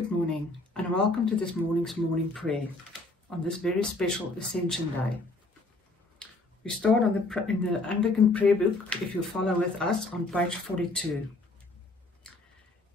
Good morning and welcome to this morning's morning prayer on this very special Ascension Day. We start on the, in the Anglican prayer book, if you follow with us, on page 42.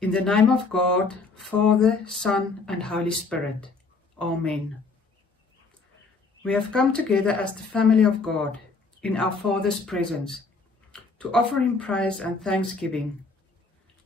In the name of God, Father, Son and Holy Spirit. Amen. We have come together as the family of God in our Father's presence to offer him praise and thanksgiving,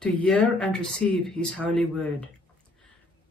to hear and receive his holy word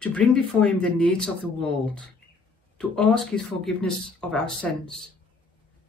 to bring before him the needs of the world, to ask his forgiveness of our sins,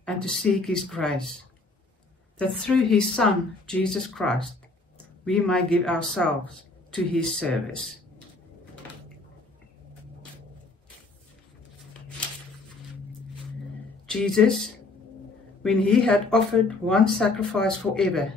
and to seek his grace, that through his Son, Jesus Christ, we might give ourselves to his service. Jesus, when he had offered one sacrifice forever,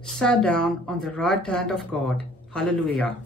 sat down on the right hand of God. Hallelujah.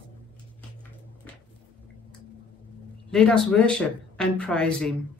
Let us worship and praise him.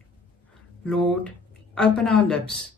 Lord, open our lips,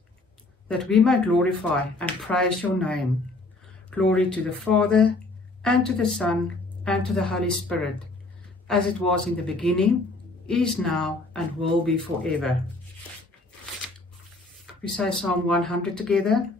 that we may glorify and praise your name. Glory to the Father, and to the Son, and to the Holy Spirit, as it was in the beginning, is now, and will be forever. We say Psalm 100 together.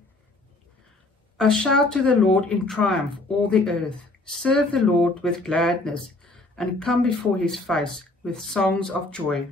A shout to the Lord in triumph, all the earth. Serve the Lord with gladness, and come before his face with songs of joy.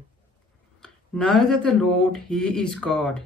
Know that the Lord, He is God.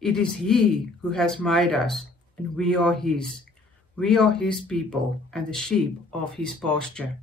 It is He who has made us, and we are His. We are His people, and the sheep of His pasture.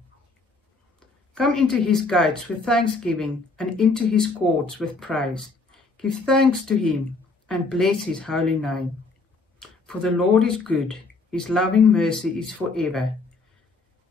Come into His gates with thanksgiving, and into His courts with praise. Give thanks to Him, and bless His holy name. For the Lord is good, His loving mercy is forever,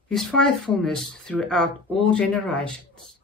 His faithfulness throughout all generations.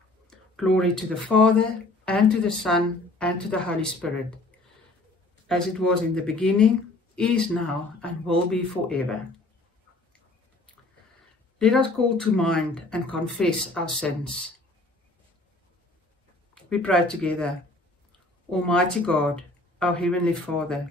Glory to the Father, and to the Son, and to the Holy Spirit, as it was in the beginning, is now, and will be forever. Let us call to mind and confess our sins. We pray together. Almighty God, our Heavenly Father,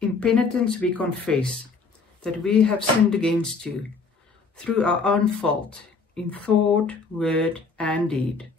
in penitence we confess that we have sinned against you through our own fault in thought, word, and deed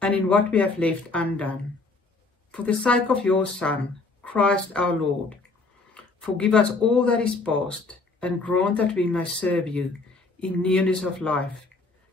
and in what we have left undone. For the sake of your Son, Christ our Lord, forgive us all that is past, and grant that we may serve you in nearness of life,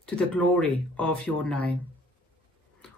to the glory of your name.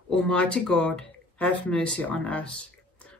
Almighty God, have mercy on us.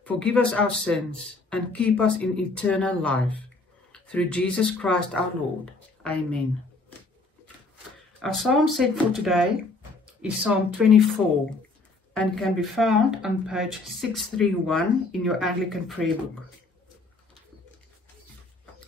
Forgive us our sins, and keep us in eternal life. Through Jesus Christ our Lord. Amen. Our psalm set for today is Psalm 24 and can be found on page 631 in your Anglican prayer book.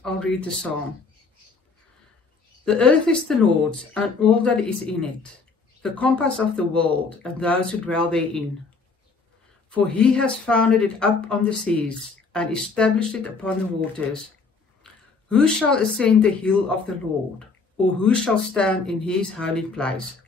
I'll read the psalm. The earth is the Lord's and all that is in it, the compass of the world and those who dwell therein. For he has founded it up on the seas and established it upon the waters. Who shall ascend the hill of the Lord, or who shall stand in his holy place?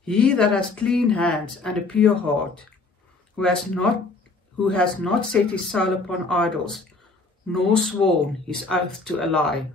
He that has clean hands and a pure heart, who has not who has not set his soul upon idols, nor sworn his oath to a lie.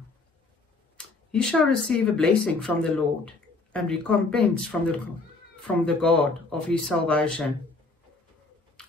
He shall receive a blessing from the Lord, and recompense from the, from the God of his salvation.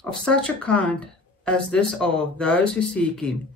Of such a kind as this are those who seek him,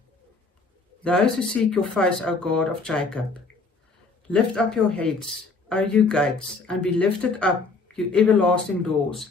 those who seek your face, O God of Jacob. Lift up your heads, O you gates, and be lifted up, you everlasting doors,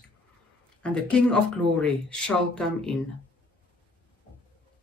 and the King of glory shall come in.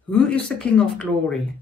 Who is the King of glory?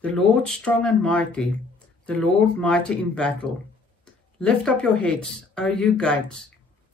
The Lord strong and mighty, the Lord mighty in battle. Lift up your heads, O you gates,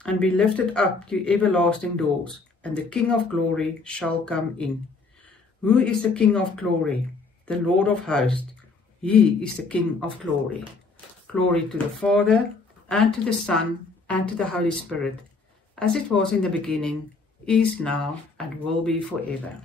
and be lifted up, you everlasting doors, and the King of glory shall come in. Who is the King of glory? The Lord of hosts. He is the King of glory. Glory to the Father, and to the Son, and to the Holy Spirit, as it was in the beginning, is now, and will be forever.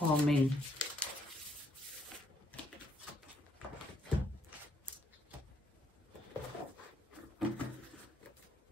Amen.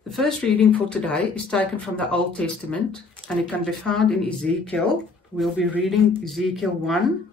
The first reading for today is taken from the Old Testament and it can be found in Ezekiel. We'll be reading Ezekiel 1,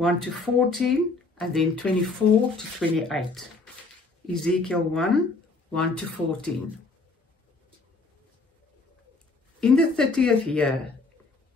1 to 14 and then 24 to 28. Ezekiel 1, 1 to 14. In the thirtieth year,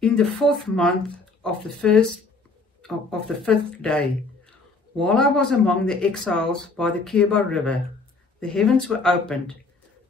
in the fourth month of the first of, the fifth day, while I was among the exiles by the Chebar river, the heavens were opened,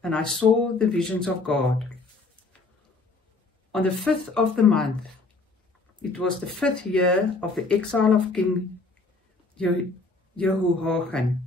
and I saw the visions of God. On the fifth of the month, it was the fifth year of the exile of King Jehoiachin.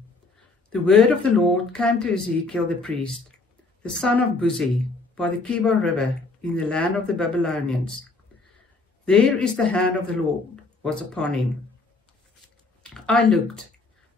The word of the Lord came to Ezekiel the priest, the son of Buzi, by the Chebar river in the land of the Babylonians. There is the hand of the Lord was upon him. I looked,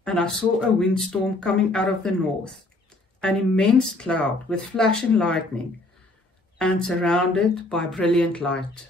and I saw a windstorm coming out of the north, an immense cloud with flashing lightning, and surrounded by brilliant light.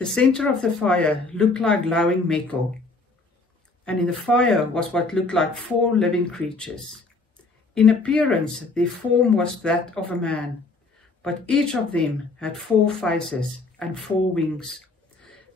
The center of the fire looked like glowing metal, and in the fire was what looked like four living creatures. In appearance, their form was that of a man, but each of them had four faces and four wings.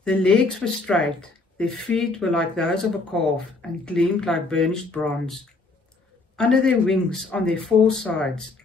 Their legs were straight, their feet were like those of a calf and gleamed like burnished bronze. Under their wings, on their four sides,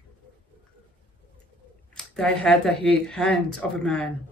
they had the hands of a man.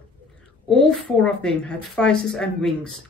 All four of them had faces and wings,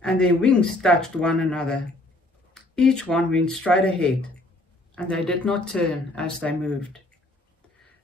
and their wings touched one another. Each one went straight ahead, and they did not turn as they moved.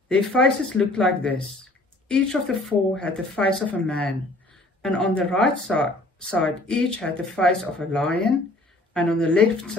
Their faces looked like this. Each of the four had the face of a man, and on the right side, each had the face of a lion, and on the left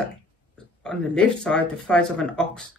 on the left side the face of an ox.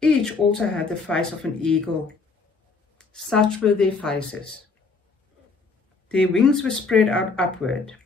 Each also had the face of an eagle. Such were their faces. Their wings were spread out upward.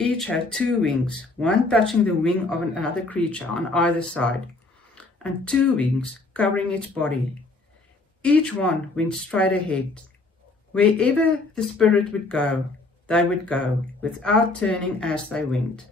Each had two wings, one touching the wing of another creature on either side, and two wings covering its body. Each one went straight ahead. Wherever the Spirit would go, they would go, without turning as they went.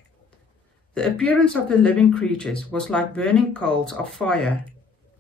The appearance of the living creatures was like burning coals of fire,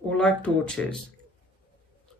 or like torches.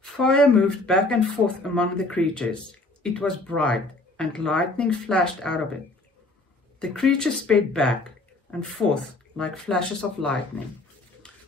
Fire moved back and forth among the creatures. It was bright, and lightning flashed out of it. The creatures sped back and forth like flashes of lightning.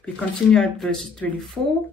We continue at verses 24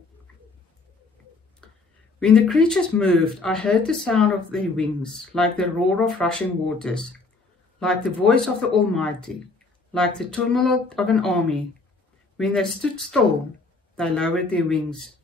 when the creatures moved, I heard the sound of their wings, like the roar of rushing waters, like the voice of the Almighty, like the tumult of an army. When they stood still, they lowered their wings.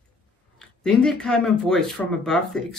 Then there came a voice from above the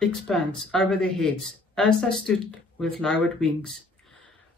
expanse over their heads, as they stood with lowered wings.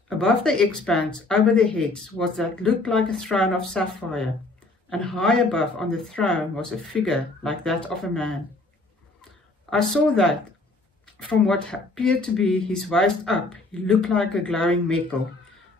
Above the expanse, over their heads, was that looked like a throne of sapphire, and high above on the throne was a figure like that of a man. I saw that from what appeared to be his waist up, he looked like a glowing metal,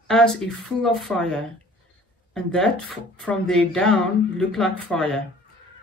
as if full of fire, and that from there down looked like fire,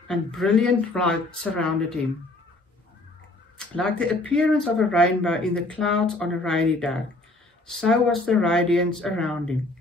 and brilliant light surrounded him. Like the appearance of a rainbow in the clouds on a rainy day, so was the radiance around him.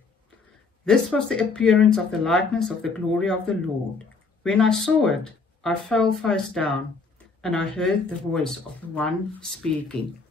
This was the appearance of the likeness of the glory of the Lord. When I saw it, I fell face down and I heard the voice of the one speaking.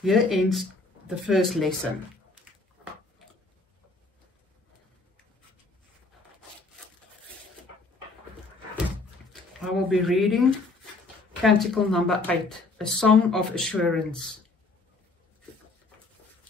Here ends the first lesson. I will be reading Canticle number 8, A Song of Assurance.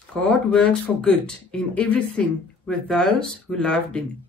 God works for good in everything with those who loved him.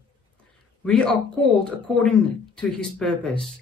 We are called according to his purpose.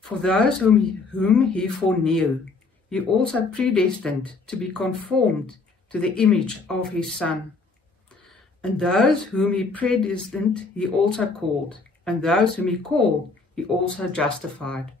For those whom he, whom he foreknew, he also predestined to be conformed to the image of his Son. And those whom he predestined, he also called. And those whom he called, he also justified.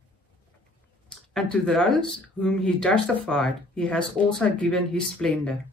And to those whom he justified, he has also given his splendor.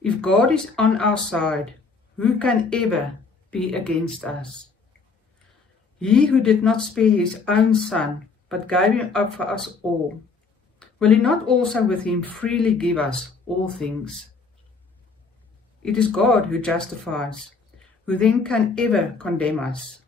If God is on our side, who can ever be against us? He who did not spare his own son, but gave him up for us all, will he not also with him freely give us all things? It is God who justifies, who then can ever condemn us.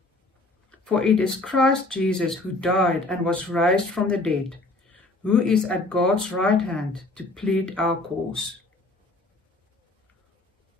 For it is Christ Jesus who died and was raised from the dead, who is at God's right hand to plead our cause.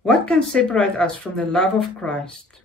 What can separate us from the love of Christ?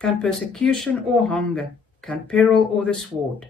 can persecution or hunger, can peril or the sword.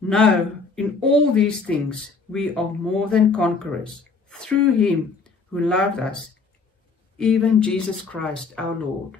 No, in all these things we are more than conquerors, through him who loved us, even Jesus Christ our Lord.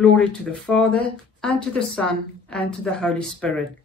Glory to the Father, and to the Son, and to the Holy Spirit,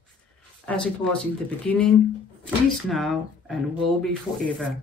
as it was in the beginning, is now, and will be forever.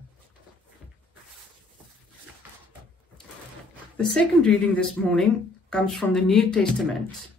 The second reading this morning comes from the New Testament,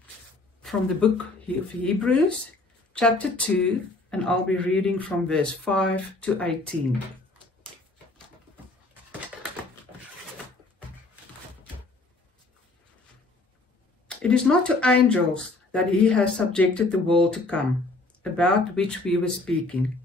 from the book of Hebrews, chapter 2, and I'll be reading from verse 5 to 18. It is not to angels that he has subjected the world to come, about which we were speaking.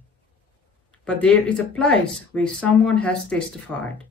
But there is a place where someone has testified.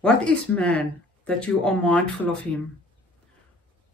What is man that you are mindful of him?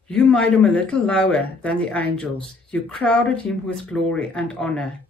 You made him a little lower than the angels. You crowded him with glory and honor,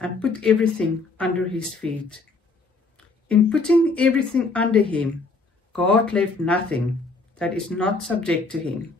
and put everything under his feet. In putting everything under him, God left nothing that is not subject to him.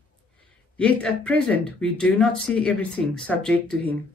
Yet at present we do not see everything subject to him,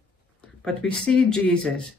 but we see Jesus,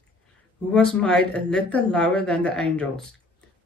who was made a little lower than the angels,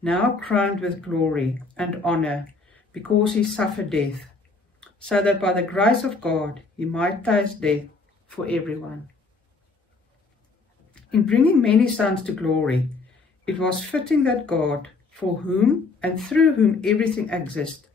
now crowned with glory and honor, because he suffered death, so that by the grace of God he might taste death for everyone. In bringing many sons to glory, it was fitting that God, for whom and through whom everything exists,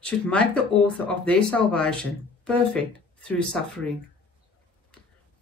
should make the author of their salvation perfect through suffering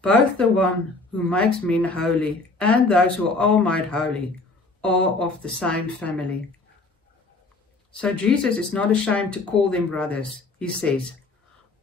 both the one who makes men holy and those who are made holy are of the same family. So Jesus is not ashamed to call them brothers. He says,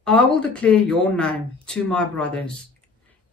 I will declare your name to my brothers.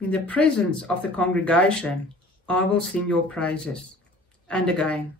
In the presence of the congregation, I will sing your praises. And again,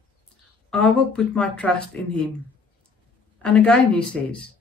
I will put my trust in him. And again he says,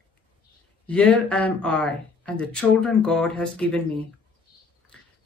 Here am I, and the children God has given me.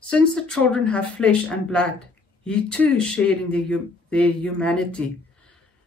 Since the children have flesh and blood, he too shared in their, their humanity,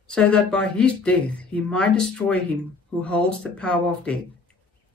so that by his death he might destroy him who holds the power of death,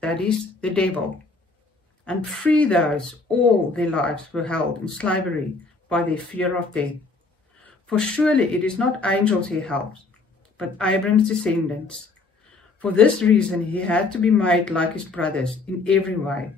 that is, the devil, and free those all their lives were held in slavery by their fear of death. For surely it is not angels he helps, but Abraham's descendants. For this reason he had to be made like his brothers in every way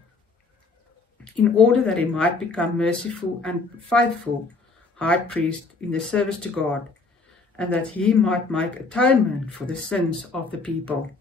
in order that he might become merciful and faithful high priest in the service to God, and that he might make atonement for the sins of the people.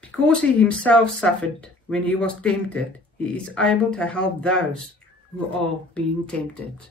Because he himself suffered when he was tempted, he is able to help those who are being tempted.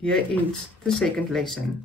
Here ends the second lesson.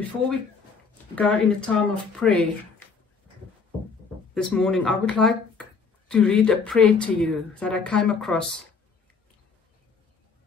Before we go in a time of prayer this morning, I would like to read a prayer to you that I came across.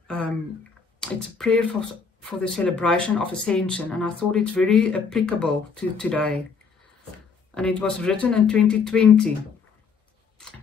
Um, it's a prayer for, for the celebration of Ascension, and I thought it's very applicable to today. And it was written in 2020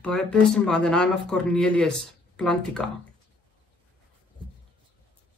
by a person by the name of Cornelius Plantinga.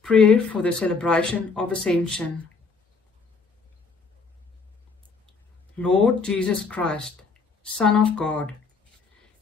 Prayer for the celebration of Ascension. Lord Jesus Christ, Son of God,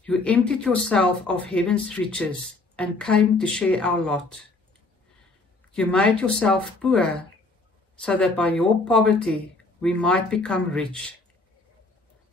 you emptied yourself of heaven's riches and came to share our lot. You made yourself poor so that by your poverty we might become rich.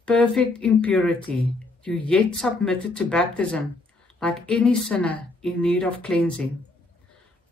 Perfect in purity, you yet submitted to baptism like any sinner in need of cleansing.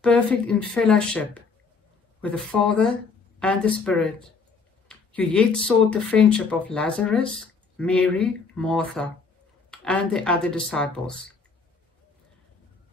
Perfect in fellowship with the Father and the Spirit you yet sought the friendship of Lazarus, Mary, Martha, and the other disciples.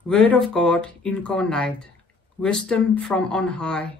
Word of God incarnate, wisdom from on high,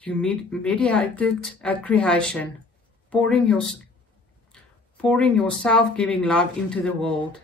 you mediated at creation, pouring your, pouring your self-giving love into the world.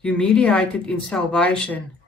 You mediated in salvation,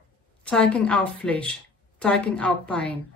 taking our flesh, taking our pain,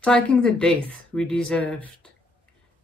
taking the death we deserved.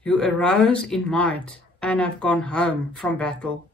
You arose in might and have gone home from battle.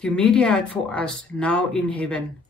You mediate for us now in heaven.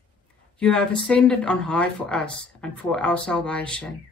You have ascended on high for us and for our salvation.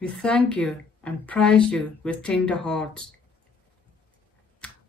We thank you and praise you with tender hearts.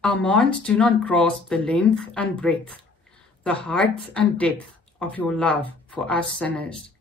Our minds do not grasp the length and breadth, the height and depth of your love for us sinners.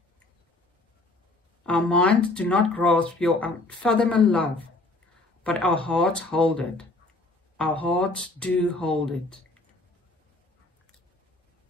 Our minds do not grasp your unfathomable love, but our hearts hold it. Our hearts do hold it.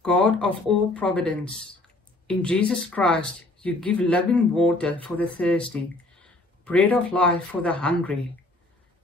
God of all providence, in Jesus Christ you give living water for the thirsty, bread of life for the hungry,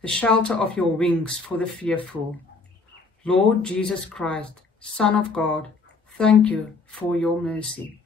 the shelter of your wings for the fearful. Lord Jesus Christ, Son of God, thank you for your mercy.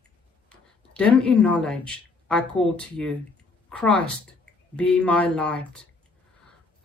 Dim in knowledge, I call to you, Christ, be my light.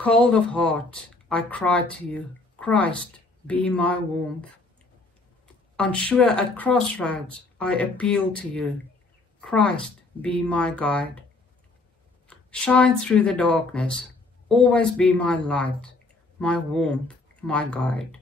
Cold of heart, I cry to you, Christ, be my warmth. Unsure at crossroads, I appeal to you, Christ, be my guide. Shine through the darkness, always be my light, my warmth, my guide.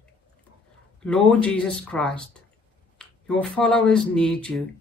Lord Jesus Christ, your followers need you.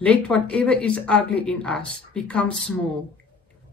Let whatever is ugly in us become small.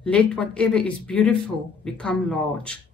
Let whatever is beautiful become large.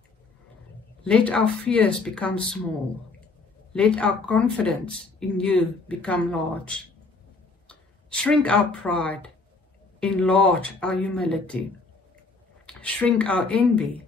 Let our fears become small. Let our confidence in you become large. Shrink our pride, enlarge our humility. Shrink our envy,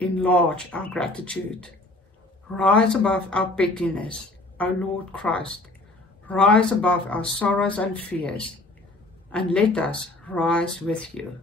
enlarge our gratitude. Rise above our pettiness, O Lord Christ. Rise above our sorrows and fears, and let us rise with you.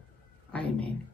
Amen.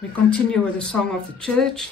We continue with the song of the church.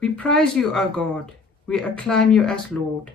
We praise you, O God. We acclaim you as Lord.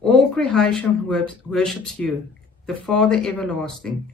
All creation worships you, the Father everlasting.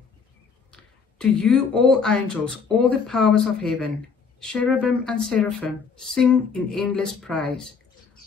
To you all angels, all the powers of heaven, cherubim and seraphim, sing in endless praise.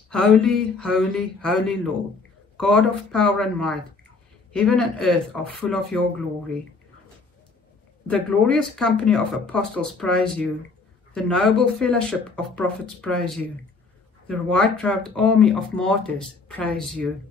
Holy, holy, holy Lord, God of power and might, heaven and earth are full of your glory. The glorious company of apostles praise you, the noble fellowship of prophets praise you. The white-robed army of martyrs praise you.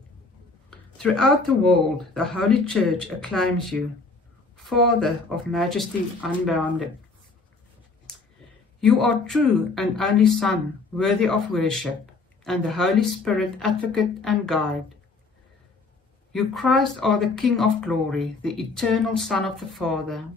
Throughout the world, the Holy Church acclaims you, Father of majesty unbounded. You are true and only Son, worthy of worship, and the Holy Spirit, advocate and guide. You, Christ, are the King of glory, the eternal Son of the Father.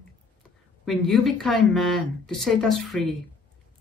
When you became man to set us free,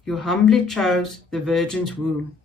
you humbly chose the Virgin's womb.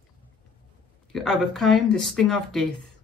You overcame the sting of death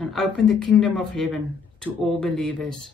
and opened the kingdom of heaven to all believers.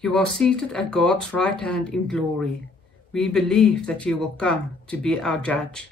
You are seated at God's right hand in glory. We believe that you will come to be our judge.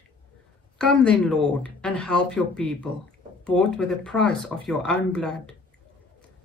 Come then, Lord, and help your people, bought with the price of your own blood,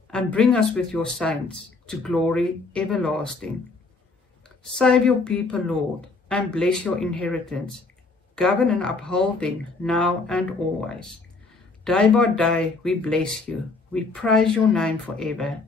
and bring us with your saints to glory everlasting. Save your people, Lord, and bless your inheritance. Govern and uphold them now and always. Day by day we bless you. We praise your name forever.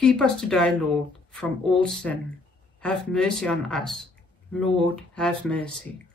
Keep us today, Lord, from all sin. Have mercy on us. Lord, have mercy.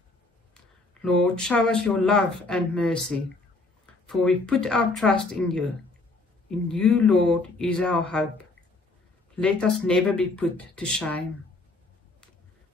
Lord, show us your love and mercy, for we put our trust in you. In you, Lord, is our hope. Let us never be put to shame.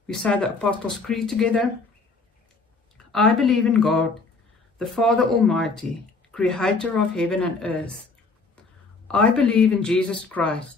We say the Apostles' Creed together. I believe in God, the Father Almighty, creator of heaven and earth. I believe in Jesus Christ,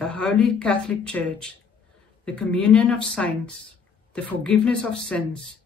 the Holy Catholic Church, the communion of saints, the forgiveness of sins,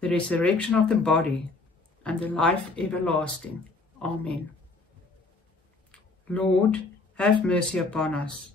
the resurrection of the body, and the life everlasting. Amen. Lord, have mercy upon us.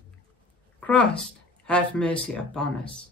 Christ, have mercy upon us.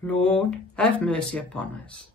Lord, have mercy upon us.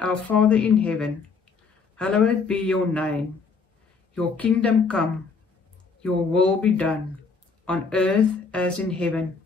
Our Father in heaven, hallowed be your name. Your kingdom come, your will be done, on earth as in heaven.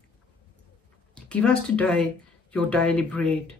Give us today your daily bread.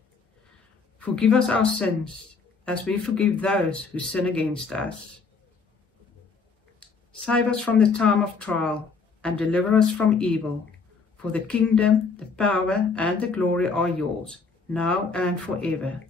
Forgive us our sins, as we forgive those who sin against us. Save us from the time of trial, and deliver us from evil. For the kingdom, the power, and the glory are yours, now and forever.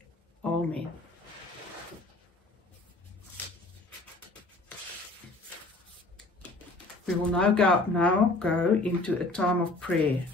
Amen. We will now go, now go into a time of prayer.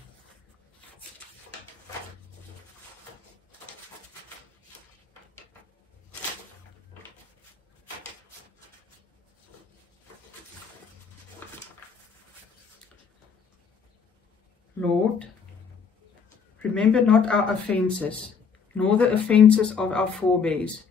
Lord, remember not our offences, nor the offences of our forebears.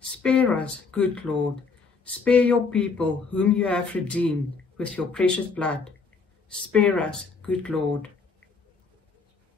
Spare us, good Lord, spare your people whom you have redeemed with your precious blood. Spare us, good Lord.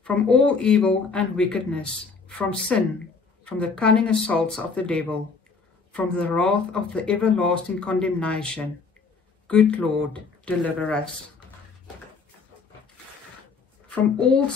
From all evil and wickedness, from sin, from the cunning assaults of the devil, from the wrath of the everlasting condemnation, good Lord, deliver us. From all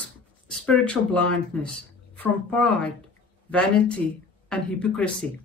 spiritual blindness, from pride, vanity, and hypocrisy,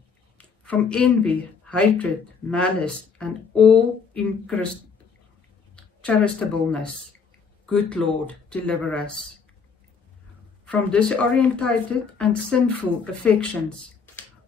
from envy, hatred, malice, and all increased charitableness. Good Lord, deliver us. From disorientated and sinful affections,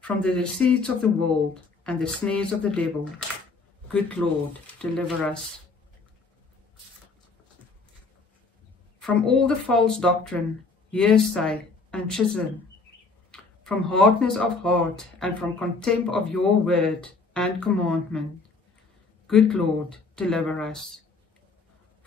from the deceits of the world and the snares of the devil. Good Lord, deliver us. From all the false doctrine, hearsay, and schism, from hardness of heart and from contempt of your word and commandment. Good Lord, deliver us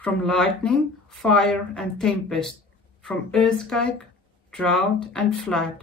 from lightning, fire, and tempest, from earthquake, drought, and flood,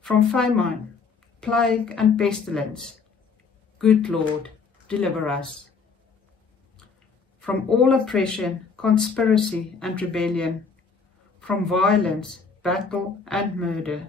from famine, plague, and pestilence. Good Lord, deliver us. From all oppression, conspiracy, and rebellion, from violence, battle, and murder,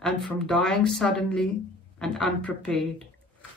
and from dying suddenly and unprepared.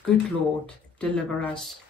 Good Lord, deliver us.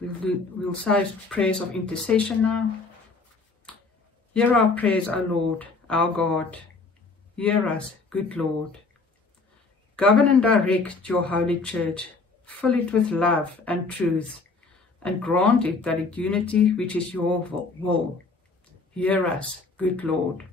We'll, do, we'll say prayers of intercession now. Hear our prayers, O Lord, our God. Hear us, good Lord. Govern and direct your holy church. Fill it with love and truth, and grant it that unity which is your will. Hear us, good Lord.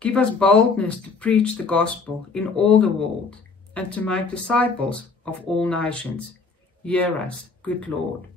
Give us boldness to preach the gospel in all the world, and to make disciples of all nations. Hear us, good Lord.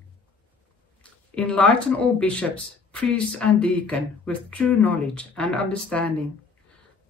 Enlighten all bishops, priests, and deacons with true knowledge and understanding,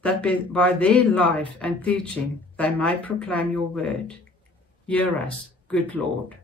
that by their life and teaching they may proclaim your word. Hear us, good Lord.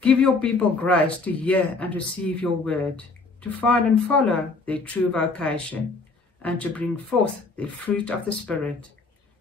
Give your people grace to hear and receive your word, to find and follow their true vocation, and to bring forth the fruit of the Spirit.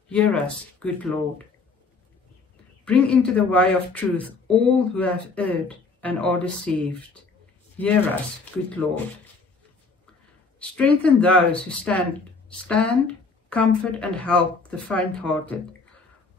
Hear us, good Lord. Bring into the way of truth all who have erred and are deceived. Hear us, good Lord. Strengthen those who stand, stand, comfort and help the faint-hearted.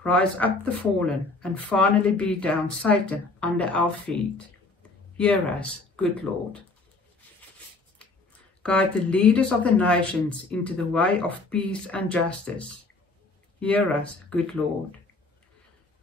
Rise up the fallen and finally beat down Satan under our feet. Hear us, good Lord. Guide the leaders of the nations into the way of peace and justice. Hear us, good Lord.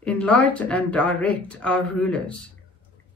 Enlighten and direct our rulers.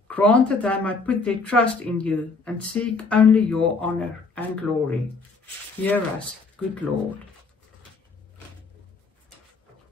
Grant that they might put their trust in you and seek only your honor and glory. Hear us, good Lord.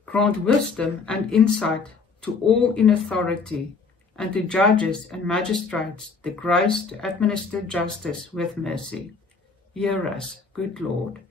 Grant wisdom and insight to all in authority and to judges and magistrates the grace to administer justice with mercy. Hear us, good Lord.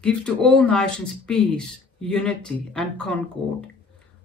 Give to all nations peace, unity, and concord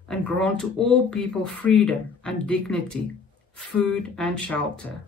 and grant to all people freedom and dignity, food and shelter.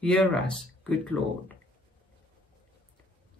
Hear us, good Lord.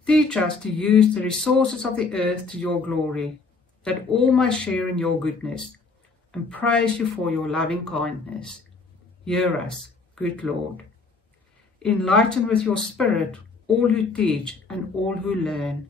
Teach us to use the resources of the earth to your glory, that all may share in your goodness, and praise you for your loving kindness. Hear us, good Lord. Enlighten with your Spirit all who teach and all who learn.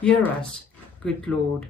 Hear us, good Lord.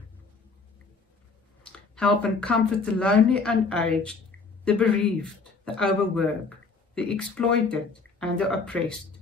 Help and comfort the lonely and aged, the bereaved, the overworked, the exploited, and the oppressed.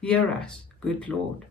Hear us, good Lord.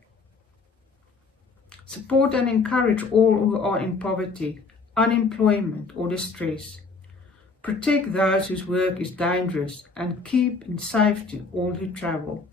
Support and encourage all who are in poverty, unemployment, or distress. Protect those whose work is dangerous and keep in safety all who travel.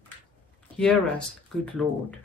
Hear us, good Lord.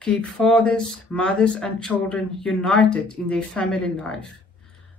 Keep fathers, mothers, and children united in their family life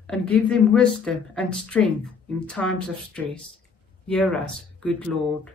and give them wisdom and strength in times of stress. Hear us, good Lord.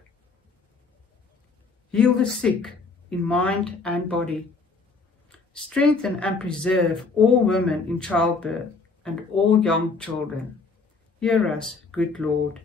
Heal the sick in mind and body. Strengthen and preserve all women in childbirth and all young children. Hear us, good Lord.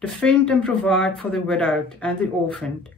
Defend and provide for the widowed and the orphaned,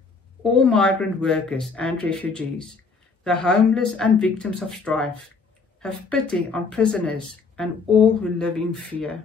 all migrant workers and refugees, the homeless and victims of strife. Have pity on prisoners and all who live in fear.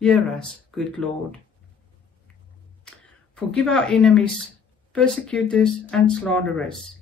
Hear us, good Lord. Forgive our enemies, persecutors, and slanderers,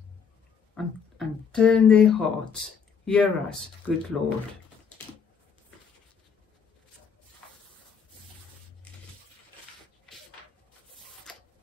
and, and turn their hearts. Hear us, good Lord.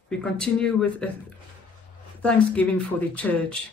We continue with a thanksgiving for the church.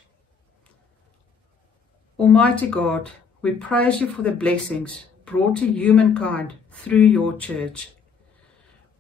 Almighty God, we praise you for the blessings brought to humankind through your church.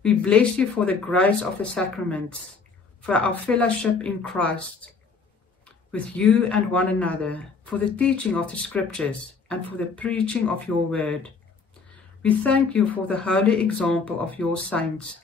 We bless you for the grace of the sacraments, for our fellowship in Christ, with you and one another, for the teaching of the scriptures, and for the preaching of your word. We thank you for the holy example of your saints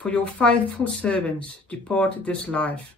for your faithful servants departed this life,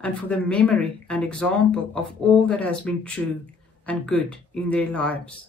and for the memory and example of all that has been true and good in their lives.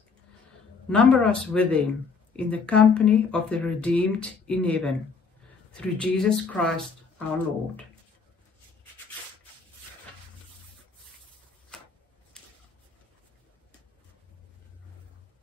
Number us with them in the company of the redeemed in heaven, through Jesus Christ our Lord.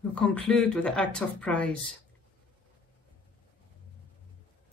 We'll conclude with the act of praise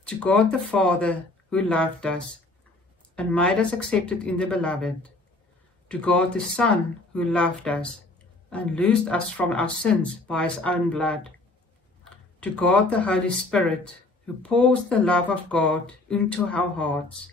to God the Father who loved us and made us accepted in the Beloved, to God the Son who loved us and loosed us from our sins by his own blood, to God the Holy Spirit who pours the love of God into our hearts,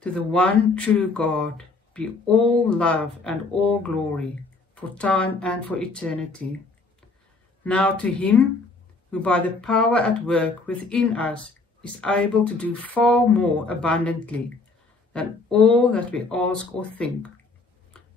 to the one true God be all love and all glory for time and for eternity. Now to him who by the power at work within us is able to do far more abundantly than all that we ask or think.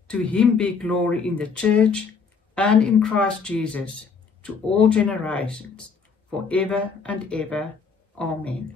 To him be glory in the church and in Christ Jesus to all generations, for ever and ever. Amen.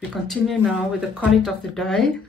We continue now with the collect of the day.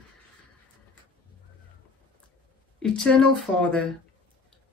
Eternal Father,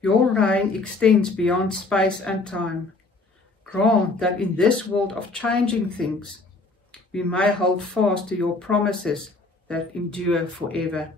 your reign extends beyond space and time. Grant that in this world of changing things, we may hold fast to your promises that endure forever.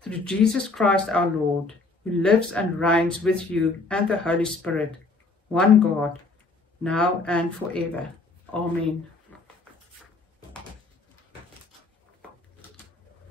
Through Jesus Christ our Lord, who lives and reigns with you and the Holy Spirit, one God, now and forever. Amen.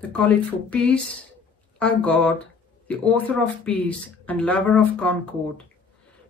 The Collect for Peace our God, the author of peace and lover of concord,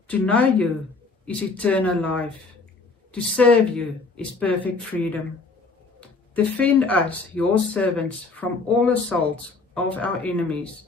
to know you is eternal life. To serve you is perfect freedom. Defend us, your servants, from all assaults of our enemies,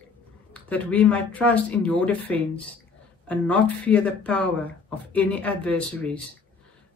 that we may trust in your defense and not fear the power of any adversaries.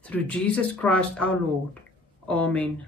Through Jesus Christ our Lord. Amen.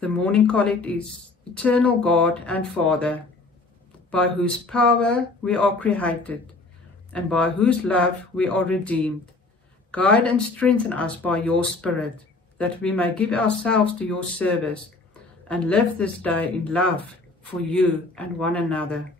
The morning collect is eternal God and Father, by whose power we are created, and by whose love we are redeemed. Guide and strengthen us by your Spirit, that we may give ourselves to your service and live this day in love for you and one another.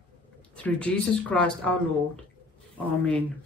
Through Jesus Christ our Lord. Amen.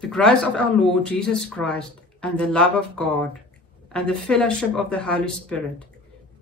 The grace of our Lord Jesus Christ and the love of God and the fellowship of the Holy Spirit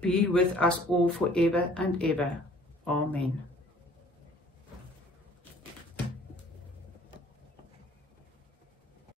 be with us all forever and ever. Amen.